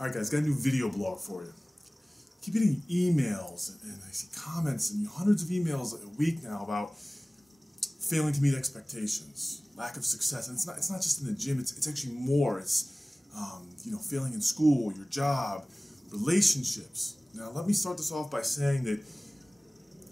All right, guys, got a new video blog for you. I keep getting emails and I see comments and hundreds of emails a week now about failing to meet expectations, lack of success, and it's not it's not just in the gym. It's it's actually more. It's um, you know failing in school, your job, relationships. Now, let me start this off by saying that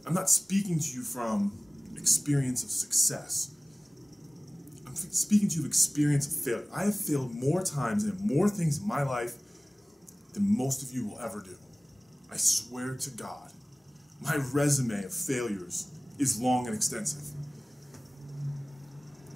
I'm not speaking to you from experience of success. I'm speaking to you of experience of failure. I have failed more times and more things in my life than most of you will ever do. I swear to God, my resume of failures is long and extensive.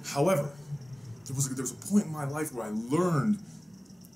However, there was a, there was a point in my life where I learned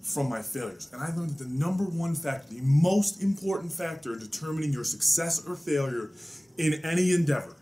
from my failures, and I learned that the number one factor, the most important factor in determining your success or failure in any endeavor,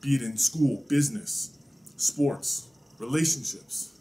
be it in school, business, sports, relationships,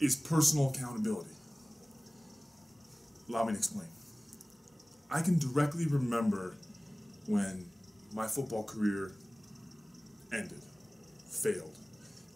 is personal accountability. Allow me to explain. I can directly remember when my football career ended, failed.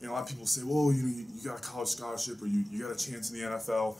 And a lot of people say, well, you know, you, got a college scholarship or you, you got a chance in the NFL.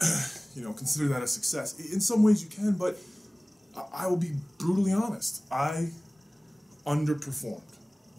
you know, consider that a success. In some ways you can, but I, I will be brutally honest. I underperformed.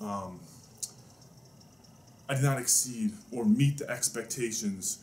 Um, I did not exceed or meet the expectations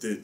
that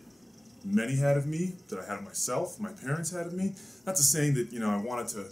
many had of me, that I had of myself, my parents had of me. Not to saying that, you know, I wanted to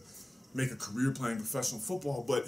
make a career playing professional football, but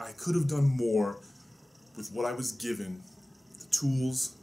I could have done more with what I was given, the tools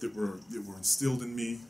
that were that were instilled in me,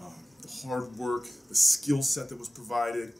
uh, the hard work, the skill set that was provided.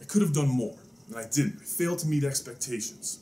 I could have done more, and I didn't. I failed to meet expectations.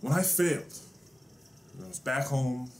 When I failed, I was back home,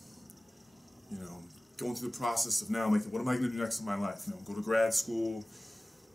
you know, going through the process of now, like, what am I going to do next in my life? You know, go to grad school,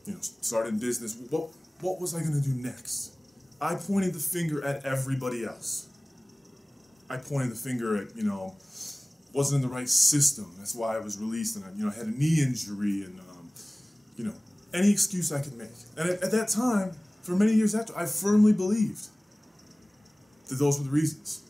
you know, start in business. What what was I going to do next? I pointed the finger at everybody else. I pointed the finger at, you know, wasn't in the right system. That's why I was released, and I, you know, I had a knee injury, and um, you know, any excuse I could make. And at, at that time, for many years after, I firmly believed that those were the reasons.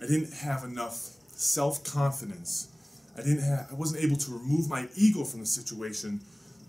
I didn't have enough self-confidence. I didn't have I wasn't able to remove my ego from the situation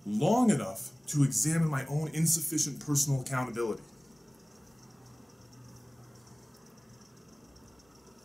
long enough to examine my own insufficient personal accountability.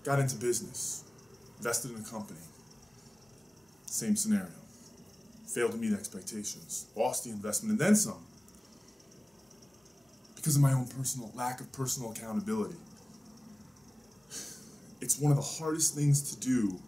Got into business, invested in a company. Same scenario. Failed to meet expectations, lost the investment, and then some. Because of my own personal lack of personal accountability. It's one of the hardest things to do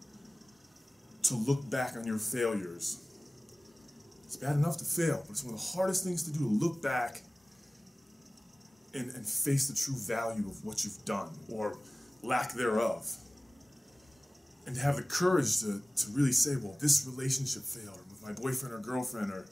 to look back on your failures. It's bad enough to fail, but it's one of the hardest things to do to look back and, and face the true value of what you've done or lack thereof. And to have the courage to, to really say, well, this relationship failed, with my boyfriend or girlfriend, or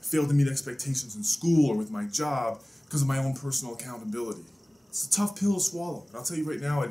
I failed to meet expectations in school or with my job because of my own personal accountability. It's a tough pill to swallow. And I'll tell you right now, at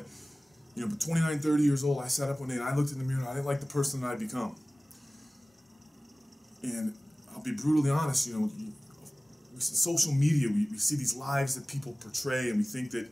you know, but 29, 30 years old, I sat up one day and I looked in the mirror and I didn't like the person that I'd become. And I'll be brutally honest, you know, social media, we, we see these lives that people portray and we think that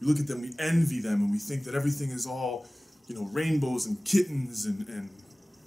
we look at them, we envy them, and we think that everything is all, you know, rainbows and kittens and, and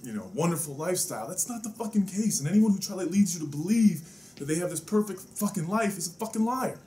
you know, wonderful lifestyle. That's not the fucking case. And anyone who try to leads you to believe that they have this perfect fucking life is a fucking liar.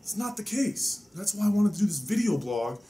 It's not the case. That's why I wanted to do this video blog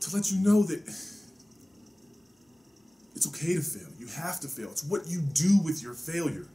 to let you know that it's okay to fail. You have to fail. It's what you do with your failure.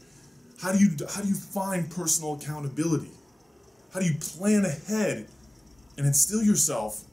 How do you how do you find personal accountability? How do you plan ahead and instill yourself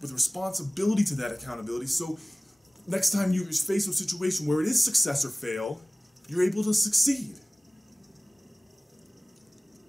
with responsibility to that accountability so next time you're faced with a situation where it is success or fail, you're able to succeed.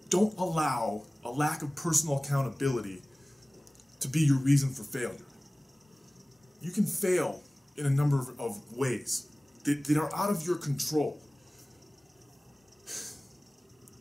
Don't allow a lack of personal accountability to be your reason for failure. You can fail in a number of, of ways that, that are out of your control.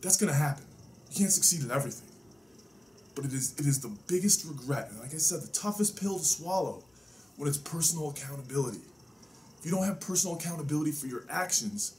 That's going to happen. You can't succeed at everything but it is it is the biggest regret. And like I said, the toughest pill to swallow when it's personal accountability. If you don't have personal accountability for your actions,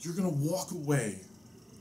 you're gonna walk away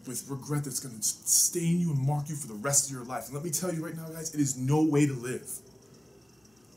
with regret that's gonna stain you and mark you for the rest of your life. And let me tell you right now, guys, it is no way to live.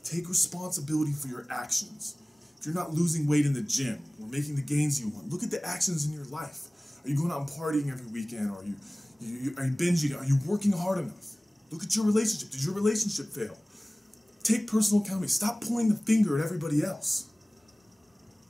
Take responsibility for your actions. if you're not losing weight in the gym or making the gains you want, look at the actions in your life. Are you going out and partying every weekend? Are you, you, are you binging? Are you working hard enough? Look at your relationship. Did your relationship fail? Take personal accountability. Stop pointing the finger at everybody else.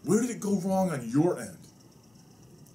Where did it go wrong on your end?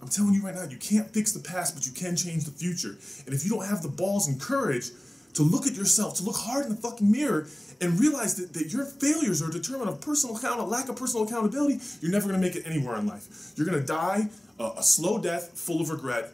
I'm telling you right now, you can't fix the past, but you can change the future. And if you don't have the balls and courage to look at yourself, to look hard in the fucking mirror and realize that, that your failures are determined of personal account, a lack of personal accountability, you're never gonna make it anywhere in life. You're gonna die a, a slow death full of regret.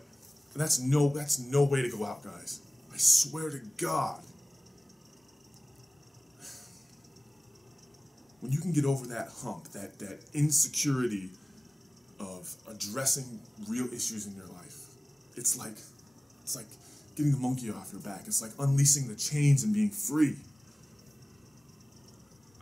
And that's no that's no way to go out, guys. I swear to God. When you can get over that hump, that that insecurity of addressing real issues in your life. It's like it's like getting the monkey off your back. It's like unleashing the chains and being free.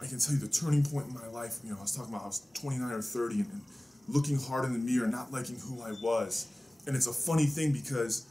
I can tell you the turning point in my life, you know, I was talking about I was 29 or 30 and, and looking hard in the mirror, not liking who I was. And it's a funny thing because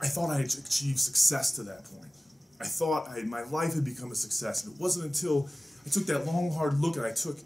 I thought I had achieved success to that point. I thought I, my life had become a success. And it wasn't until I took that long, hard look and I took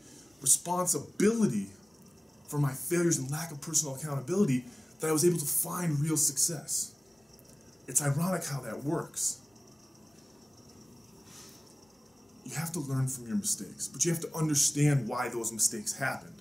responsibility for my failures and lack of personal accountability that I was able to find real success. It's ironic how that works. You have to learn from your mistakes, but you have to understand why those mistakes happened.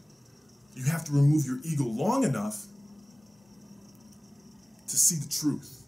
You have to remove your ego long enough to see the truth.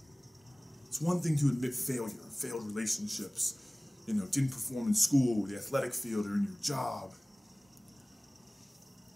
It's one thing to admit failure, failed relationships, you know, didn't perform in school, the athletic field, or in your job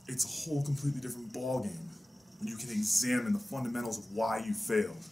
it's a whole completely different ballgame when you can examine the fundamentals of why you failed.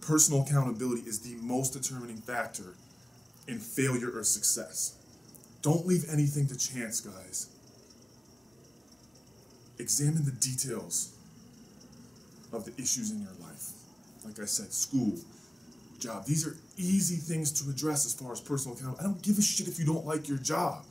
Personal accountability is the most determining factor in failure or success. Don't leave anything to chance, guys. Examine the details of the issues in your life. Like I said, school, job. These are easy things to address as far as personal accountability. I don't give a shit if you don't like your job.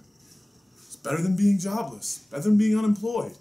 It's better than being jobless, better than being unemployed.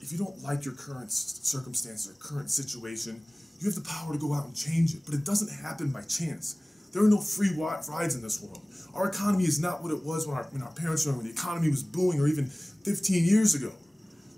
If you don't like your current circumstances or current situation, you have the power to go out and change it, but it doesn't happen by chance. There are no free rides in this world. Our economy is not what it was when our, when our parents were, when the economy was booming, or even 15 years ago.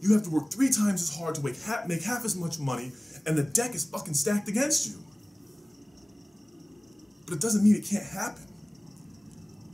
You have to work three times as hard to make half, make half as much money, and the deck is fucking stacked against you. But it doesn't mean it can't happen.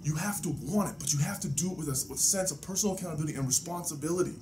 You have to want it, but you have to do it with a, with a sense of personal accountability and responsibility.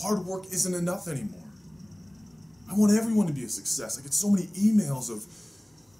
Hard work isn't enough anymore. I want everyone to be a success. I get so many emails of,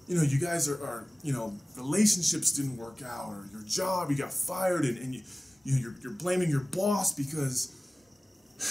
you know, you guys are, are you know, relationships didn't work out, or your job, you got fired, and, and you, you know, you're, you're blaming your boss because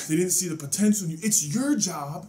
they didn't see the potential in you. It's your job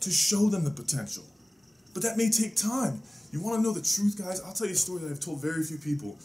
to show them the potential. But that may take time. You want to know the truth, guys? I'll tell you a story that I've told very few people.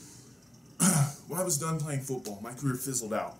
when I was done playing football, my career fizzled out,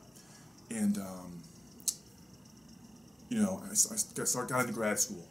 and um, you know, I, I started, got into grad school.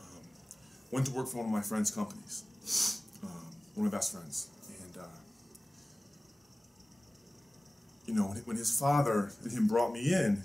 Um, went to work for one of my friends' companies, um, one of my best friends, and uh, you know, when, his father and him brought me in,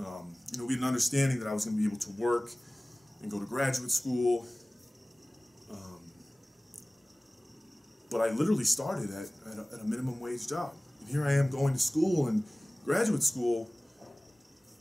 um, you know, we had an understanding that I was going to be able to work and go to graduate school But I literally started at, at a, at a minimum wage job. And here I am going to school and graduate school.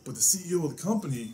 But the CEO of the company,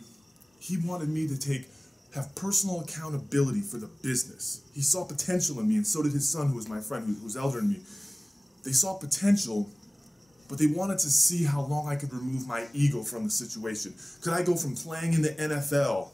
he wanted me to take have personal accountability for the business. He saw potential in me, and so did his son, who was my friend, who, was elder than me. They saw potential, but they wanted to see how long I could remove my ego from the situation. Could I go from playing in the NFL,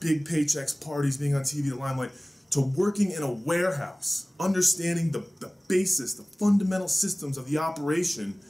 big paychecks, parties, being on TV, the limelight, to working in a warehouse, understanding the, the basis, the fundamental systems of the operation,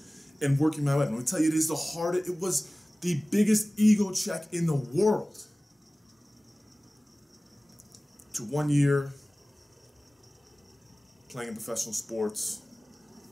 and working my way. Going to tell you, it is the hardest, it was the biggest ego check in the world. To one year playing in professional sports,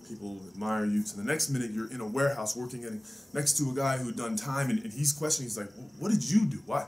people admire you. To the next minute, you're in a warehouse working in, next to a guy who'd done time, and, and he's questioning. He's like, "What did you do? Why?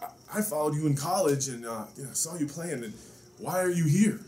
I, I followed you in college, and uh, you know, saw you playing, and why are you here?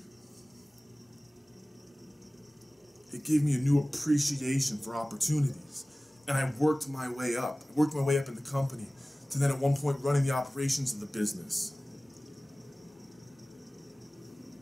It gave me a new appreciation for opportunities. And I worked my way up. I worked my way up in the company to then at one point running the operations of the business.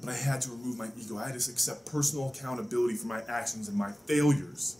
but I had to remove my ego. I had to accept personal accountability for my actions and my failures.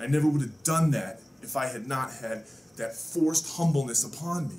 I never would have done that if I had not had that forced humbleness upon me.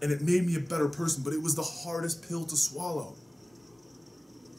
And it made me a better person, but it was the hardest pill to swallow.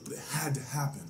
But it had to happen.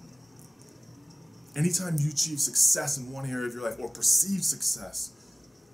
Anytime you achieve success in one area of your life or perceive success,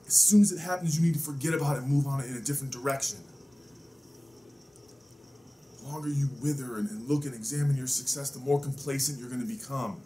as soon as it happens, you need to forget about it and move on in a different direction. The longer you wither and, and look and examine your success, the more complacent you're going to become.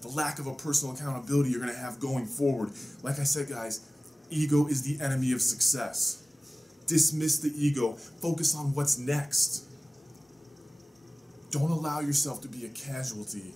The lack of a personal accountability you're going to have going forward. Like I said, guys, ego is the enemy of success. Dismiss the ego, focus on what's next. Don't allow yourself to be a casualty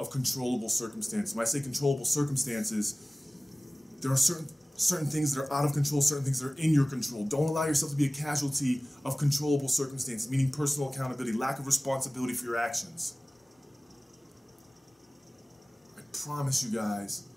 of controllable circumstances. When I say controllable circumstances, there are certain certain things that are out of control, certain things that are in your control. Don't allow yourself to be a casualty of controllable circumstances, meaning personal accountability, lack of responsibility for your actions. I promise you guys,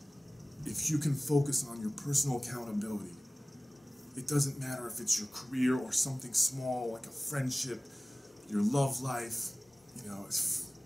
if you can focus on your personal accountability, it doesn't matter if it's your career or something small like a friendship, your love life, you know,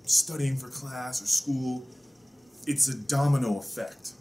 studying for class or school. It's a domino effect.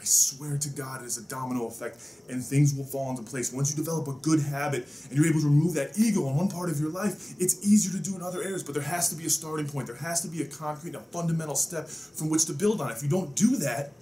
I swear to God, it is a domino effect, and things will fall into place. Once you develop a good habit and you're able to remove that ego in one part of your life, it's easier to do in other areas. But there has to be a starting point. There has to be a concrete, a fundamental step from which to build on. If you don't do that,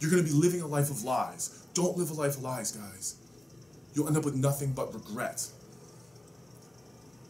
you're going to be living a life of lies. Don't live a life of lies, guys. You'll end up with nothing but regret.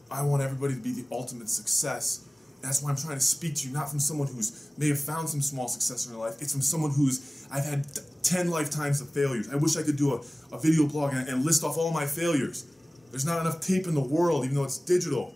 I want everybody to be the ultimate success that's why I'm trying to speak to you, not from someone who's may have found some small success in their life. It's from someone who's I've had 10 lifetimes of failures. I wish I could do a, a video blog and, and list off all my failures. There's not enough tape in the world, even though it's digital.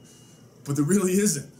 But there really isn't.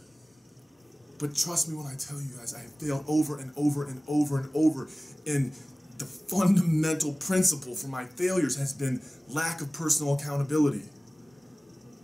But trust me when I tell you guys, I have failed over and over and over and over. And the fundamental principle for my failures has been lack of personal accountability.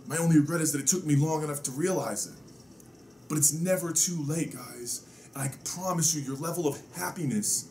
My only regret is that it took me long enough to realize it. But it's never too late, guys. And I promise you, your level of happiness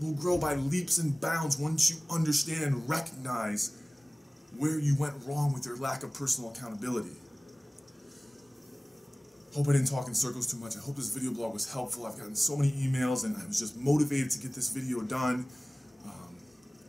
will grow by leaps and bounds once you understand and recognize where you went wrong with your lack of personal accountability. Hope I didn't talk in circles too much. I hope this video blog was helpful. I've gotten so many emails and I was just motivated to get this video done. Um,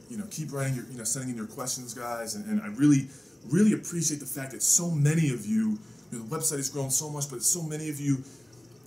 you know, keep writing your, you know, sending in your questions, guys. And, and I really, really appreciate the fact that so many of you you know, the website has grown so much, but so many of you,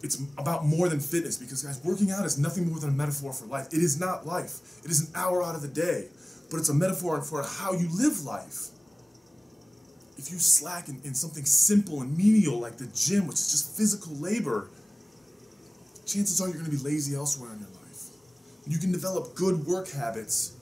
it's about more than fitness because, guys, working out is nothing more than a metaphor for life. It is not life, it is an hour out of the day, but it's a metaphor for how you live life. If you slack in, in something simple and menial like the gym, which is just physical labor, chances are you're going to be lazy elsewhere in your life. You can develop good work habits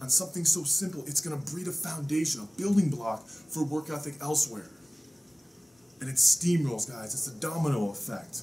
on something so simple, it's going to breed a foundation, a building block for work ethic elsewhere and it steamrolls, guys. It's a domino effect.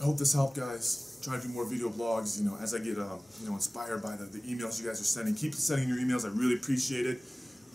I hope this helped, guys. Try to do more video blogs. You know, as I get um, you know inspired by the, the emails you guys are sending. Keep sending your emails. I really appreciate it.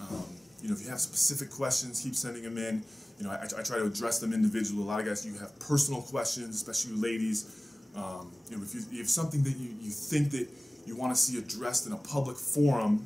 Um, you know, if you have specific questions, keep sending them in. You know, I, I try to address them individually. A lot of guys, you have personal questions, especially ladies. Um, you know, if you, if something that you, you think that you want to see addressed in a public forum,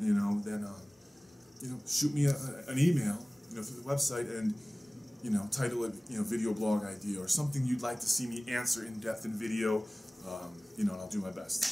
you know, then uh, you know, shoot me a, a, an email you know, through the website and, you know, title it, you know, video blog idea or something you'd like to see me answer in depth in video, um, you know, and I'll do my best.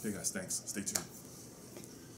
Okay, guys, thanks. Stay tuned.